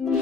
Płyniemy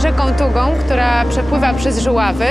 rzeką Tugą, która przepływa przez Żuławy.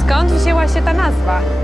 Skąd wzięła się ta nazwa?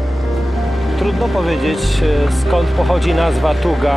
Trudno powiedzieć e, skąd pochodzi nazwa Tuga,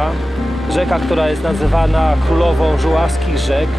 rzeka, która jest nazywana królową żuławskich rzek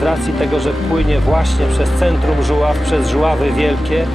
z racji tego, że płynie właśnie przez centrum Żuław, przez Żuławy Wielkie.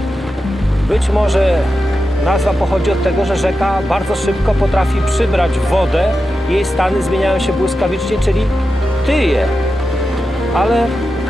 Być może nazwa pochodzi od tego, że rzeka bardzo szybko potrafi przybrać wodę, jej stany zmieniają się błyskawicznie, czyli tyje. Ale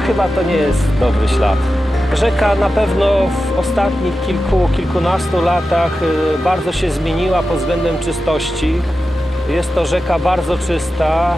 chyba to nie jest dobry ślad. Rzeka na pewno w ostatnich kilku, kilkunastu latach y, bardzo się zmieniła pod względem czystości. Jest to rzeka bardzo czysta,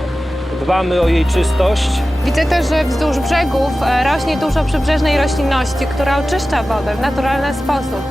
dbamy o jej czystość. Widzę też, że wzdłuż brzegów e, rośnie dużo przybrzeżnej roślinności, która oczyszcza wodę w naturalny sposób.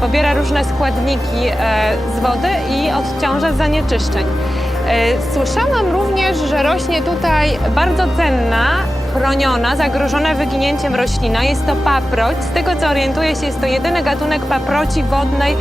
Pobiera różne składniki e, z wody i odciąża zanieczyszczeń. E, Słyszałam również, że rośnie tutaj bardzo cenna, chroniona, zagrożona wyginięciem roślina. Jest to paproć. Z tego co orientuję się, jest to jedyny gatunek paproci wodnej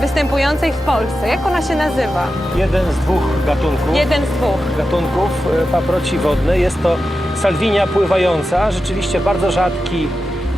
występującej w Polsce. Jak ona się nazywa? Jeden z dwóch gatunków. Jeden z dwóch. gatunków e, paproci wodnej. Jest to salwinia pływająca, rzeczywiście bardzo rzadki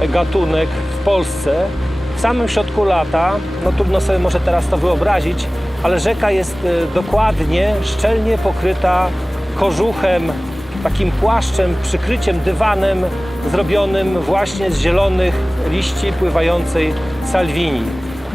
gatunek w Polsce. W samym środku lata, no trudno sobie może teraz to wyobrazić, ale rzeka jest e, dokładnie, szczelnie pokryta kożuchem, takim płaszczem, przykryciem, dywanem zrobionym właśnie z zielonych liści pływającej salwinii.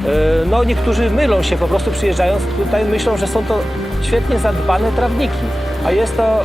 E, No niektórzy mylą się po prostu przyjeżdżając tutaj, myślą, że są to świetnie zadbane trawniki, a jest to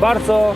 bardzo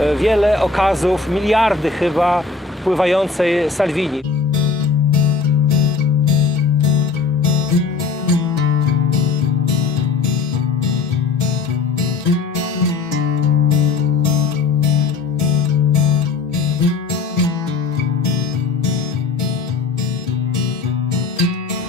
e, wiele okazów, miliardy chyba pływającej salwinii.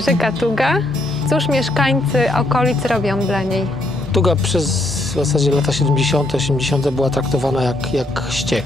Rzeka Tuga. Cóż mieszkańcy okolic robią dla niej? Tuga przez w zasadzie lata 70., 80. była traktowana jak, jak ściek.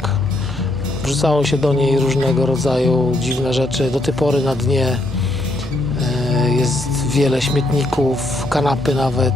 Wrzucało się do niej różnego rodzaju dziwne rzeczy. Do tej pory na dnie e, jest wiele śmietników, kanapy nawet.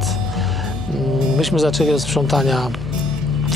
Mm, Myśmy zaczęli od sprzątania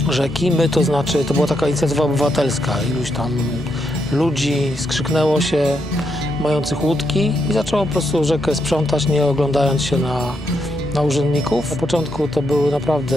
rzeki. My to znaczy, to była taka inicjatywa obywatelska. Iluś tam ludzi skrzyknęło się, mających łódki i zaczęło po prostu rzekę sprzątać, nie oglądając się na, na urzędników. Na początku to były naprawdę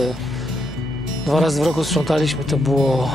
dwa razy w roku sprzątaliśmy, to było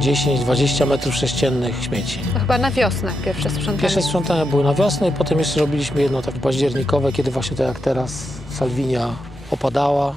10-20 metrów sześciennych śmieci. To chyba na wiosnę pierwsze sprzątanie. Pierwsze sprzątania były na wiosnę i potem jeszcze robiliśmy jedno takie październikowe, kiedy właśnie tak jak teraz salwinia opadała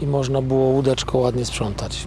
i można było łódeczko ładnie sprzątać.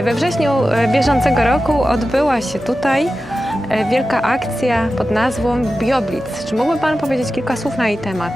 We wrześniu e, bieżącego roku odbyła się tutaj e, wielka akcja pod nazwą Bioblitz. Czy mógłby Pan powiedzieć kilka słów na jej temat?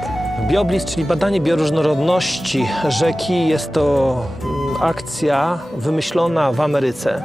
Bioblis, czyli badanie bioróżnorodności rzeki, jest to mm, akcja wymyślona w Ameryce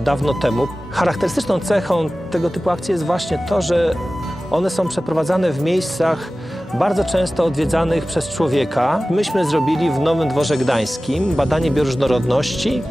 dawno temu. Charakterystyczną cechą tego typu akcji jest właśnie to, że one są przeprowadzane w miejscach bardzo często odwiedzanych przez człowieka. Myśmy zrobili w Nowym Dworze Gdańskim badanie bioróżnorodności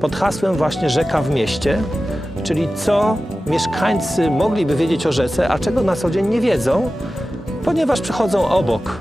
pod hasłem właśnie Rzeka w mieście, czyli co mieszkańcy mogliby wiedzieć o rzece, a czego na co dzień nie wiedzą, ponieważ przychodzą obok.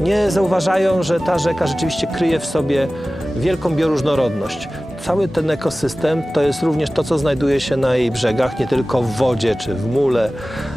Nie zauważają, że ta rzeka rzeczywiście kryje w sobie wielką bioróżnorodność. Cały ten ekosystem to jest również to, co znajduje się na jej brzegach, nie tylko w wodzie, czy w mule,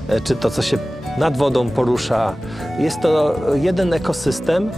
e, czy to, co się nad wodą porusza. Jest to jeden ekosystem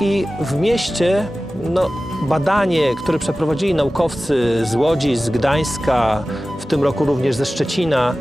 i w mieście no, badanie, które przeprowadzili naukowcy z Łodzi, z Gdańska, w tym roku również ze Szczecina,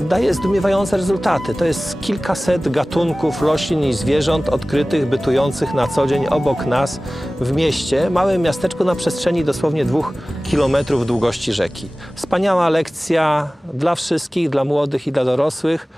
daje zdumiewające rezultaty. To jest kilkaset gatunków roślin i zwierząt odkrytych, bytujących na co dzień obok nas w mieście, małym miasteczku na przestrzeni dosłownie dwóch kilometrów długości rzeki. Wspaniała lekcja dla wszystkich, dla młodych i dla dorosłych.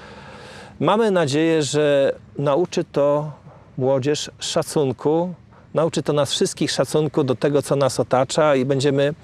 Mamy nadzieję, że nauczy to młodzież szacunku, nauczy to nas wszystkich szacunku do tego, co nas otacza i będziemy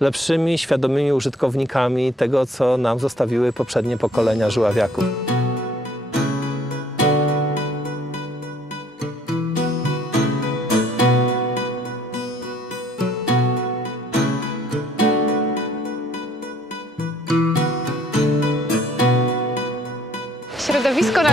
lepszymi, świadomymi użytkownikami tego, co nam zostawiły poprzednie pokolenia żuławiaków.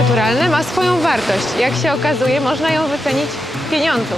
Naturalne ma swoją wartość. Jak się okazuje, można ją wycenić w pieniądzu.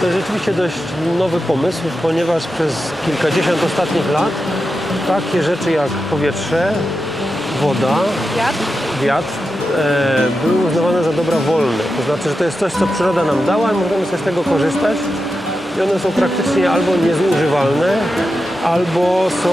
To jest rzeczywiście dość nowy pomysł, ponieważ przez kilkadziesiąt ostatnich lat takie rzeczy jak powietrze, woda, Wiatr? wiatr e, były uznawane za dobra wolne. To znaczy, że to jest coś, co przyroda nam dała i możemy sobie z tego korzystać. I one są praktycznie albo niezużywalne, albo są,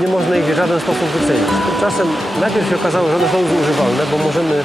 nie można ich w żaden sposób wycenić. Tymczasem najpierw się okazało, że one są zużywalne, bo możemy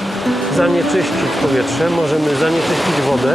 zanieczyścić powietrze, możemy zanieczyścić wodę,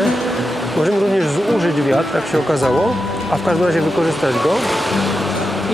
możemy również zużyć wiatr, jak się okazało, a w każdym razie wykorzystać go.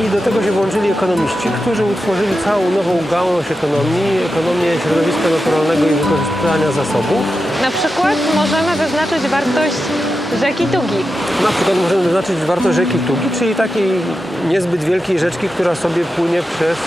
I do tego się włączyli ekonomiści, którzy utworzyli całą nową gałąź ekonomii, ekonomię środowiska naturalnego i wykorzystania zasobów. Na przykład możemy wyznaczyć wartość rzeki Tugi. Na przykład możemy wyznaczyć wartość rzeki Tugi, czyli takiej niezbyt wielkiej rzeczki, która sobie płynie przez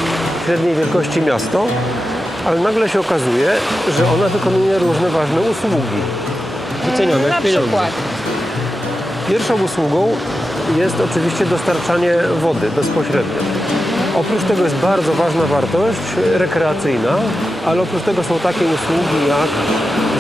średniej wielkości miasto, ale nagle się okazuje, że ona wykonuje różne ważne usługi, wycenione Na w pieniądze. przykład. Pierwszą usługą jest oczywiście dostarczanie wody bezpośrednio. Oprócz tego jest bardzo ważna wartość rekreacyjna, ale oprócz tego są takie usługi jak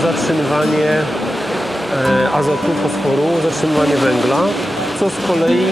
zatrzymywanie e, azotu, fosforu, zatrzymywanie węgla, co z kolei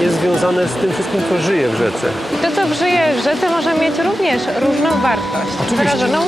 jest związane z tym wszystkim, co żyje w rzece. I to, co żyje w rzece, może mieć również różną wartość. Oczywiście. Wyrażoną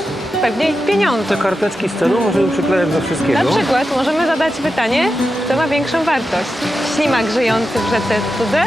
pewnie w pieniądzu. Te karteczki z ceną możemy przyklejać do wszystkiego. Na przykład możemy zadać pytanie, co ma większą wartość? Ślimak żyjący w rzece Tudze,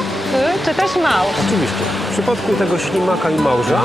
czy też małż? Oczywiście. W przypadku tego ślimaka i małża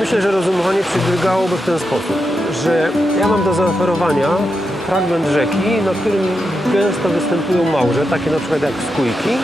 myślę, że rozumowanie przebiegałoby w ten sposób, że ja mam do zaoferowania fragment rzeki, na którym gęsto występują małże, takie na przykład jak skójki,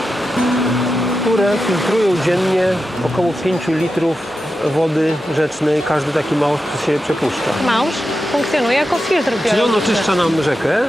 które filtrują dziennie około 5 litrów wody rzecznej. Każdy taki małż przez siebie przepuszcza. Małż funkcjonuje jako filtr Czyli on biologiczny. oczyszcza nam rzekę, e,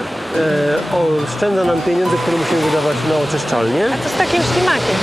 oszczędza nam pieniędzy, które musimy wydawać na oczyszczalnie. A co z takim ślimakiem?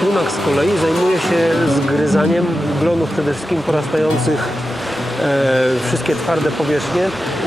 Ślimak z kolei zajmuje się zgryzaniem glonów przede wszystkim porastających e, wszystkie twarde powierzchnie.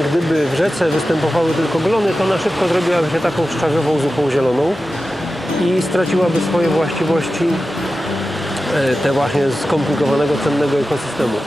Gdyby w rzece występowały tylko glony, to ona szybko zrobiłaby się taką szczawiową zupą zieloną i straciłaby swoje właściwości te właśnie skomplikowanego, cennego ekosystemu.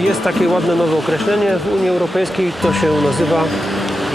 Jest takie ładne nowe określenie w Unii Europejskiej, to się nazywa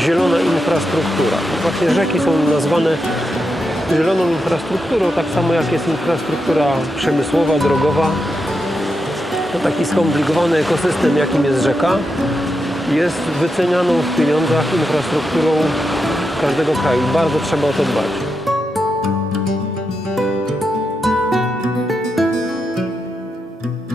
zielona infrastruktura. Właśnie rzeki są nazwane zieloną infrastrukturą, tak samo jak jest infrastruktura przemysłowa, drogowa. To taki skomplikowany ekosystem, jakim jest rzeka, jest wycenianą w pieniądzach infrastrukturą każdego kraju. Bardzo trzeba o to dbać.